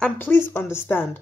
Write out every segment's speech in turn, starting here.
And please understand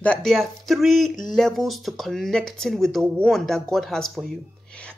that there are three levels to connecting with the one that God has for you.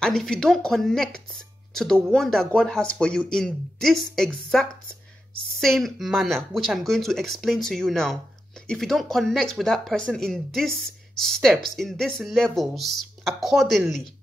And if you don't connect to the one that God has for you in this exact same manner, which I'm going to explain to you now, if you don't connect with that person in these steps, in these levels accordingly,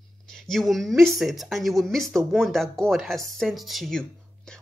you will miss it and you will miss the one that God has sent to you.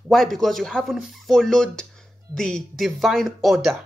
Why? Because you haven't followed the divine order.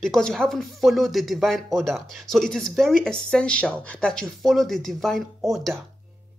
Because you haven't followed the divine order. So it is very essential that you follow the divine order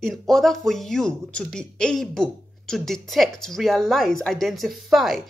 in order for you to be able to detect, realize, identify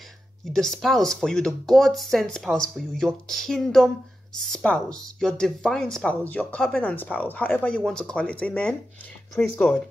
the spouse for you, the God sent spouse for you, your kingdom spouse, your divine spouse, your covenant spouse, however you want to call it. Amen. Praise God.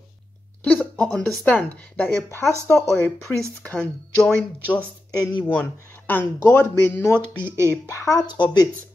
Please understand that a pastor or a priest can join just anyone, and God may not be a part of it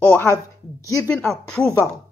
or have given approval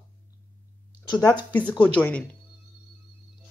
to that physical joining.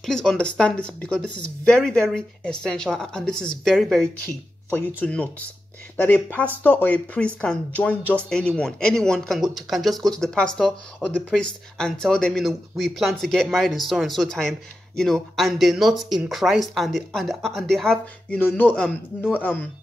Please understand this because this is very, very essential and this is very, very key for you to note that a pastor or a priest can join just anyone. Anyone can go can just go to the pastor or the priest and tell them, you know, we plan to get married in so and so time, you know, and they're not in Christ and they and and they have, you know, no um no um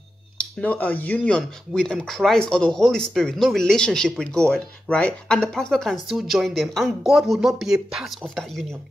no uh, union with um, Christ or the Holy Spirit, no relationship with God, right? And the pastor can still join them, and God will not be a part of that union.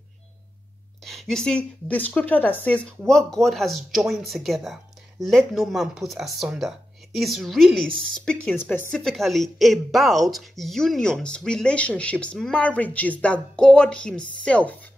You see, the scripture that says, What God has joined together, let no man put asunder, is really speaking specifically about unions, relationships, marriages that God Himself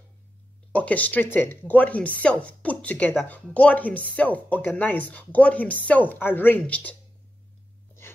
orchestrated, God Himself put together, God Himself organized, God Himself arranged.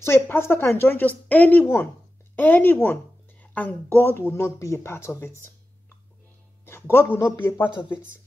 So a pastor can join just anyone, anyone, and God will not be a part of it. God will not be a part of it.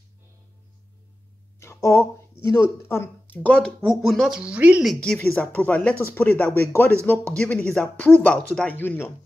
Or, you know, um, God will, will not really give his approval. Let us put it that way. God is not giving his approval to that union,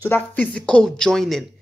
to that physical joining.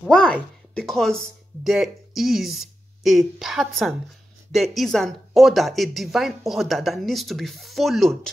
Why? Because there is a pattern, there is an order, a divine order that needs to be followed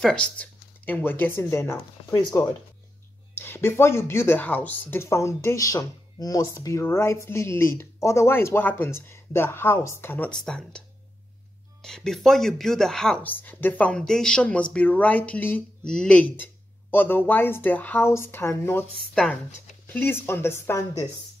first. And we're getting there now. Praise God. Before you build a house, the foundation must be rightly laid. Otherwise, what happens? The house cannot stand. Before you build a house, the foundation must be rightly laid. Otherwise, the house cannot stand. Please understand this.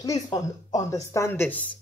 Please un understand this.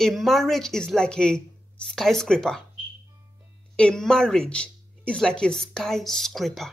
A marriage is like a skyscraper. A marriage is like a skyscraper.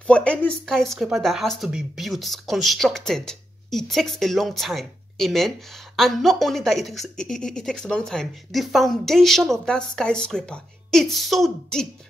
For any skyscraper that has to be built, constructed, it takes a long time. Amen. And not only that, it takes it, it, takes a long time. The foundation of that skyscraper, it's so deep.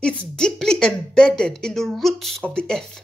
It's deeply embedded in the roots of the earth.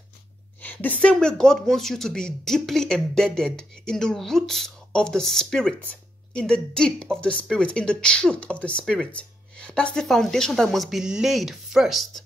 The same way God wants you to be deeply embedded in the roots of the spirit, in the deep of the spirit, in the truth of the spirit. That's the foundation that must be laid first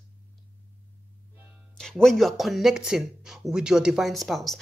when you are connecting with your divine spouse.